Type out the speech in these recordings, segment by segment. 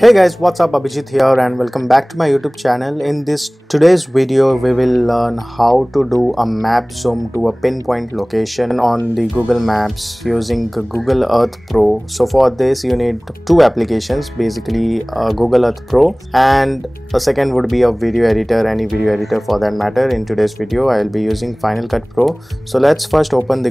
hey guys what's up? Abhijeet here and welcome back to my youtube channel. In this today's video we will learn how to do a map zoom to a pinpoint location on the google maps using google earth pro. So for this you need two applications basically uh, google earth pro and a second would be a video editor any video editor for that matter. In today's video i'll be using final cut pro. So let's first open the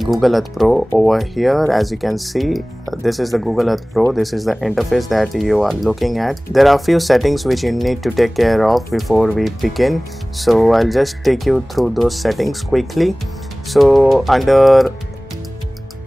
google earth pro over here. As you can see this is the google earth pro. This is the interface that you are looking looking at. There are a few settings which you need to take care of before we begin. So i'll just take you through those settings quickly. So under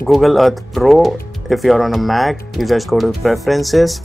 google earth pro if you're on a mac you just go to preferences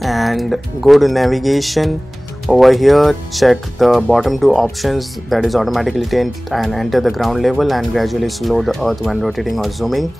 and go to navigation. Over here check the bottom two options that is automatically and enter the ground level and gradually slow the earth when rotating or zooming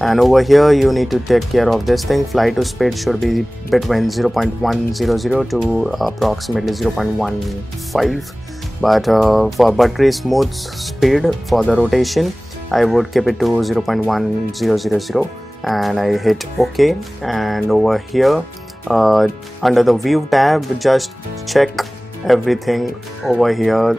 and over here you need to take care of this thing. Fly to speed should be between 0.100 to approximately 0.15 but uh, for buttery smooth speed for the rotation I would keep it to 0.1000 and I hit OK. And over here uh, under the view tab just check everything over here.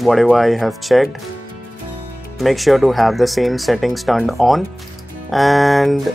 Whatever I have checked make sure to have the same settings turned on and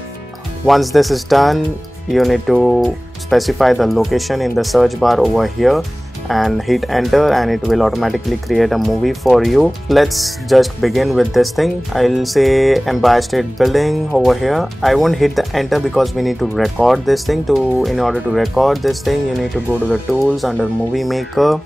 once this is done you need to specify the location in the search bar over here and hit enter and it will automatically create a movie for you. Let's just begin with this thing. I'll say empire state building over here. I won't hit the enter because we need to record this thing to in order to record this thing you need to go to the tools under movie maker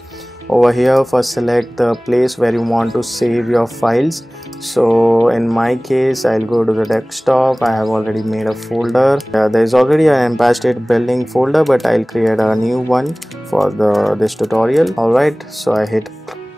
over here first select the place where you want to save your files. So in my case i'll go to the desktop. I have already made a folder. Uh, there is already an empire building folder but i'll create a new one for the this tutorial. All right so i hit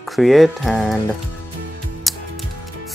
create and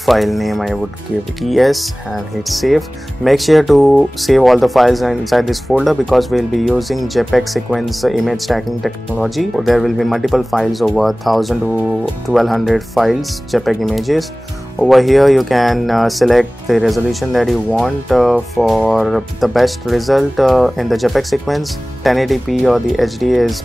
file name I would give es and hit save. Make sure to save all the files inside this folder because we'll be using JPEG sequence image stacking technology. So there will be multiple files over 1000 to 1200 files JPEG images. Over here you can uh, select the resolution that you want uh, for the best result uh, in the JPEG sequence. 1080p or the HD is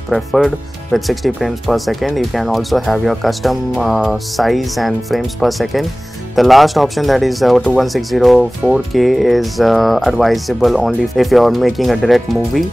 preferred with 60 frames per second. You can also have your custom uh, size and frames per second the last option that is uh, 2160 4k is uh, advisable only if you're making a direct movie.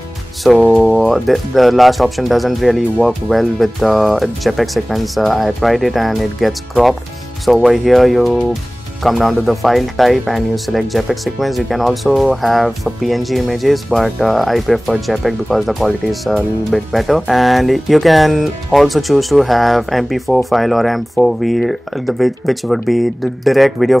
So the, the last option doesn't really work well with the jpeg sequence uh, i tried it and it gets cropped. So over here you come down to the file type and you select JPEG sequence. You can also have PNG images but uh, I prefer JPEG because the quality is a little bit better. And you can also choose to have MP4 file or M4V which would be the direct video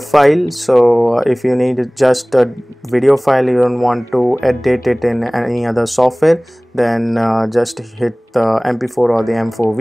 file. So if you need just a video file you don't want to edit it in any other software then uh, just hit the mp4 or the m4v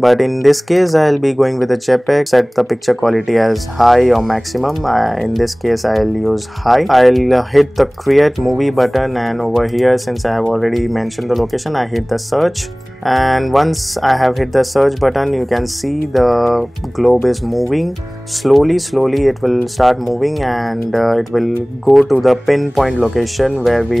but in this case i'll be going with the jpeg set the picture quality as high or maximum. In this case i'll use high. I'll uh, hit the create movie button and over here since i have already mentioned the location i hit the search and once i have hit the search button you can see the globe is moving. Slowly slowly it will start moving and uh, it will go to the pinpoint location where we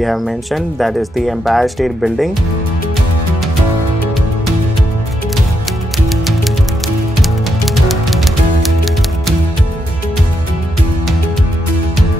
have mentioned that is the empire state building.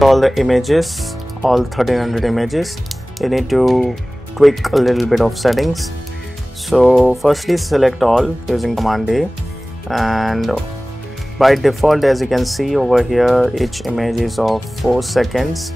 All the images all 1300 images you need to tweak a little bit of settings so firstly select all using command a. And by default as you can see over here each image is of 4 seconds.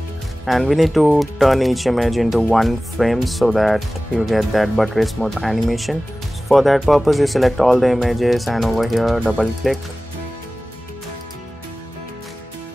And we need to turn each image into one frame so that you get that buttery smooth animation. So for that purpose you select all the images and over here double click.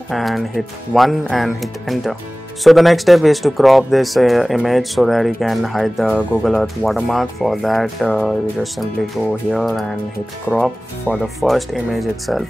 And hit 1 and hit enter so the next step is to crop this uh, image so that you can hide the google earth watermark. For that uh, you just simply go here and hit crop for the first image itself.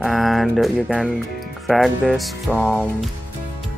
And you can drag this from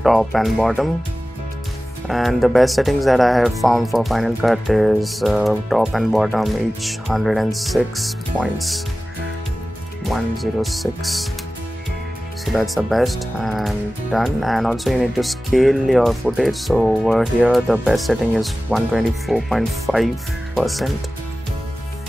top and bottom. And the best settings that I have found for Final Cut is uh, top and bottom each 106 points. 106 so that's the best and done. And also you need to scale your footage. So over here the best setting is 124.5 percent.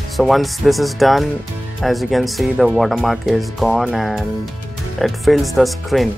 So once this is done as you can see the watermark is gone and it fills the screen.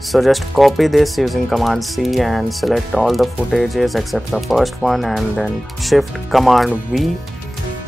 So just copy this using command C and select all the footages except the first one and then shift command V.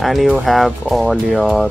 And you have all your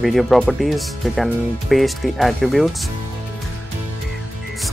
video properties. You can paste the attributes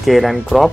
scale and crop.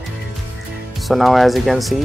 So now as you can see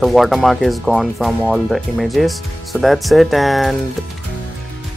the watermark is gone from all the images. So that's it and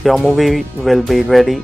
your movie will be ready.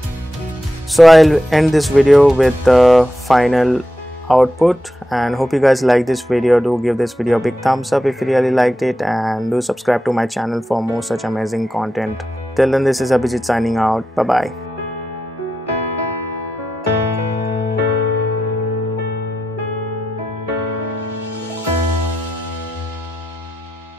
So i'll end this video with the final output and hope you guys like this video. Do give this video a big thumbs up if you really liked it and do subscribe to my channel for more such amazing content. Till then this is abhijeet signing out. Bye bye